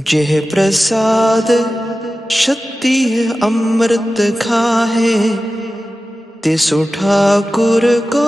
ਜਿਹ ਪ੍ਰਸਾਦ ਸ਼ਕਤੀ ਅੰਮ੍ਰਿਤ ਖਾਹੇ ਤਿਸੁ ਠਾਕੁਰ ਕੋ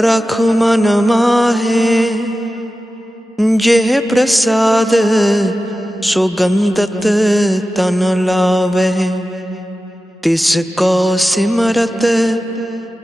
ਰਖ ਮਨ ਮਾਹੇ। ਜਿਹ ਪ੍ਰਸਾਦ ਸੁਗੰਧਤ ਤਨ ਲਾਵੇ, ਤਿਸ ਕੋ ਸਿਮਰਤ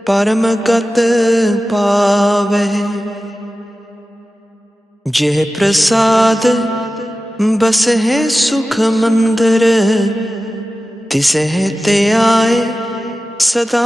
ਪਰਮ ਗਤ ਪਾਵੇ। ਜਿਹ ਪ੍ਰਸਾਦ ਬਸ ਹੈ ਸੁਖ ਮੰਦਰ ਤਿਸਹਿ ਤੇ ਆਏ ਸਦਾ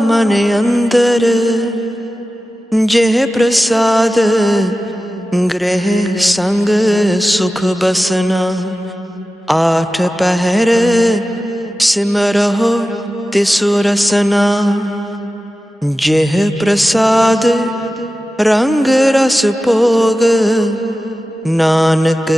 ਮਨ ਅੰਦਰ ਜਿਹ ਪ੍ਰਸਾਦ ਗ੍ਰਹਿ ਸੰਗ ਸੁਖ ਬਸਨਾ ਆਠ ਪਹਿਰ ਸਿਮਰਹੁ ਤਿਸੁ ਰਸਨਾ ਜਿਹ ਪ੍ਰਸਾਦ ਰੰਗ ਰਸ ਭੋਗ ਨਾਨਕ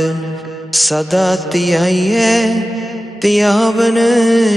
ਸਦਾ ਧਿਆਈਐ ਧਿਆਵਨ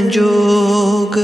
ਜੋਗ।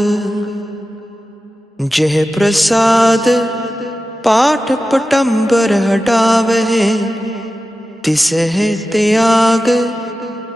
ਜਿਹ ਪ੍ਰਸਾਦ ਪਾਠ ਪਟੰਬਰ ਹਟਾਵੇ ਤਿਸਹਿ ਤਿਆਗ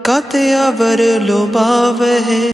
ਕਤ ਅਵਰ ਲੋਭਾਵੇ